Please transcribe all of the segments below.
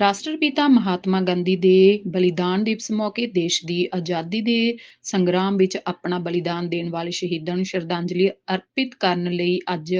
ਰਾਸ਼ਟਰਪਿਤਾ ਮਹਾਤਮਾ ਗਾਂਧੀ ਦੇ ਬਲੀਦਾਨ ਦਿਵਸ ਮੌਕੇ ਦੇਸ਼ ਦੀ ਆਜ਼ਾਦੀ ਦੇ ਸੰਗਰਾਮ ਵਿੱਚ ਆਪਣਾ ਬਲੀਦਾਨ ਦੇਣ ਵਾਲੇ ਸ਼ਹੀਦਾਂ ਨੂੰ ਸ਼ਰਧਾਂਜਲੀ ਅਰਪਿਤ ਕਰਨ ਲਈ ਅੱਜ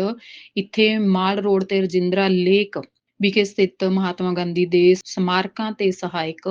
ਇੱਥੇ ਮਾਲ ਰੋਡ ਤੇ ਰਜਿੰਦਰਾ ਲੇਕ ਵਿਖੇ ਸਥਿਤ ਮਹਾਤਮਾ ਗਾਂਧੀ ਦੇ ਸਮਾਰਕਾਂ ਤੇ ਸਹਾਇਕ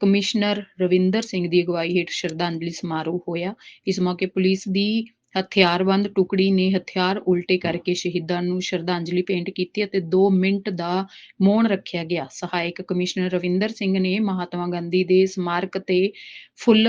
ਕਮਿਸ਼ਨਰ ਰਵਿੰਦਰ ਸਿੰਘ ਦੀ ਅਗਵਾਈ ਹੇਠ ਸ਼ਰਧਾਂਜਲੀ ਸਮਾਰੋਹ ਹੋਇਆ। ਇਸ ਮੌਕੇ ਪੁਲਿਸ ਦੀ ਹਥਿਆਰਬੰਦ ਟੁਕੜੀ ਨੇ ਹਥਿਆਰ ਉਲਟੇ ਕਰਕੇ ਸ਼ਹੀਦਾਂ ਨੂੰ ਸ਼ਰਧਾਂਜਲੀ ਭੇਂਟ ਕੀਤੀ ਅਤੇ 2 ਮਿੰਟ ਦਾ ਮੌਨ ਰੱਖਿਆ ਗਿਆ। ਸਹਾਇਕ ਕਮਿਸ਼ਨਰ ਰਵਿੰਦਰ ਸਿੰਘ ਨੇ ਮਹਾਤਮਾ ਗਾਂਧੀ ਦੇ ਸਮਾਰਕ ਤੇ ਫੁੱਲ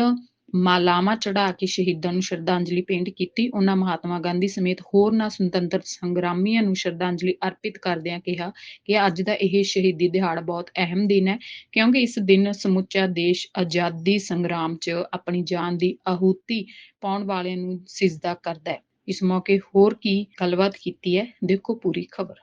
ਮਾਲਾਵਾਂ ਚੜਾ ਕੇ ਸ਼ਹੀਦਾਂ ਨੂੰ ਸ਼ਰਧਾਂਜਲੀ ਭੇਂਟ ਕੀਤੀ, ਉਹਨਾਂ ਮਹਾਤਮਾ ਗਾਂਧੀ ਸਮੇਤ ਹੋਰਨਾਂ ਸੁਤੰਤਰ ਸੰਗਰਾਮੀਆਂ ਨੂੰ ਸ਼ਰਧਾਂਜਲੀ ਅਰਪਿਤ ਕਰਦਿਆਂ ਕਿਹਾ ਕਿ ਅੱਜ ਦਾ ਇਹ ਸ਼ਹੀਦੀ ਦਿਹਾੜਾ ਬਹੁਤ ਅਹਿਮ ਦਿਨ ਹੈ, ਕਿਉਂਕਿ ਇਸ ਦਿਨ ਸਮੁੱਚਾ ਦੇਸ਼ ਆਜ਼ਾਦੀ ਸੰਗਰਾਮ 'ਚ ਆਪਣੀ ਜਾਨ ਦੀ ਆਹੂਤੀ ਪਾਉਣ ਵਾਲਿਆਂ ਨੂੰ ਸਿਜਦਾ ਕਰਦਾ ਹੈ। ਇਸ ਮੌਕੇ ਹੋਰ ਕੀ ਗੱਲਬਾਤ ਕੀਤੀ ਹੈ, ਦੇਖੋ ਪੂਰੀ ਖਬਰ।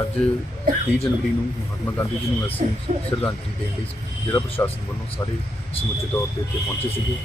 ਅੱਜ 30 ਜਨਵਰੀ ਨੂੰ ਮਹਾਤਮਾ ਗਾਂਧੀ ਜੀ ਨੂੰ ਅਸੀਂ ਸ਼ਰਧਾਂਜਲੀ ਦੇਣ ਲਈ ਜਿਹੜਾ ਪ੍ਰਸ਼ਾਸਨ ਵੱਲੋਂ ਸਾਰੇ ਸਮੁੱਚੇ ਤੌਰ ਤੇ ਇੱਥੇ ਪਹੁੰਚੇ ਸੀਗੇ।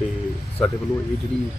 ਤੇ ਸਾਡੇ ਵੱਲੋਂ ਇਹ ਜਿਹੜੀ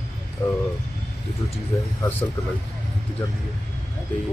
ਜੋ ਚੀਜ਼ ਹੈ, ਹਰ ਸਾਲ ਕਰਵਾਈ ਕੀਤੀ ਜਾਂਦੀ ਹੈ। ਤੇ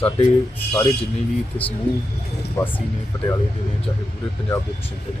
ਸਾਡੇ ਸਾਰੇ ਜਿੰਨੇ ਵੀ ਇੱਥੇ ਸਮੂਹ ਵਾਸੀ ਨੇ, ਪਟਿਆਲੇ ਦੇ ਨੇ, ਚਾਹੇ ਪੂਰੇ ਪੰਜਾਬ ਦੇ ਬਸ਼ਿੰਦੇ ਨੇ,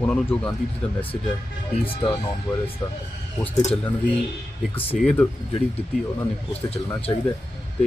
ਉਹਨਾਂ ਨੂੰ ਜੋ ਗਾਂਧੀ ਜੀ ਦਾ ਮੈਸੇਜ ਹੈ ਪੀਸ ਦਾ ਨਾਨ ਵਾਇਲੈਂਸ ਦਾ, ਉਸ ਤੇ ਚੱਲਣ ਦੀ ਇੱਕ ਸੇਧ ਜਿਹੜੀ ਦਿੱਤੀ ਹੈ ਉਹਨਾਂ ਨੇ, ਉਸ ਤੇ ਚੱਲਣਾ ਚਾਹੀਦਾ ਹੈ। ਤੇ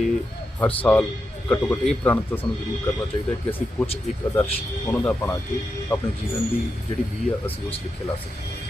ਹਰ ਸਾਲ ਘੱਟੋ ਘੱਟ ਇਹ ਪ੍ਰਣ ਤਾਂ ਸਾਨੂੰ ਜ਼ਰੂਰ ਕਰਨਾ ਚਾਹੀਦਾ ਕਿ ਅਸੀਂ ਕੁਝ ਇੱਕ ਆਦਰਸ਼ ਉਹਨਾਂ ਦਾ ਬਣਾ ਕੇ ਆਪਣੇ ਜੀਵਨ ਦੀ ਜਿਹੜੀ ਵੀ ਆ, ਅਸੀਂ ਉਸ ਲਿਖੇ ਲਾ ਸਕੀਏ।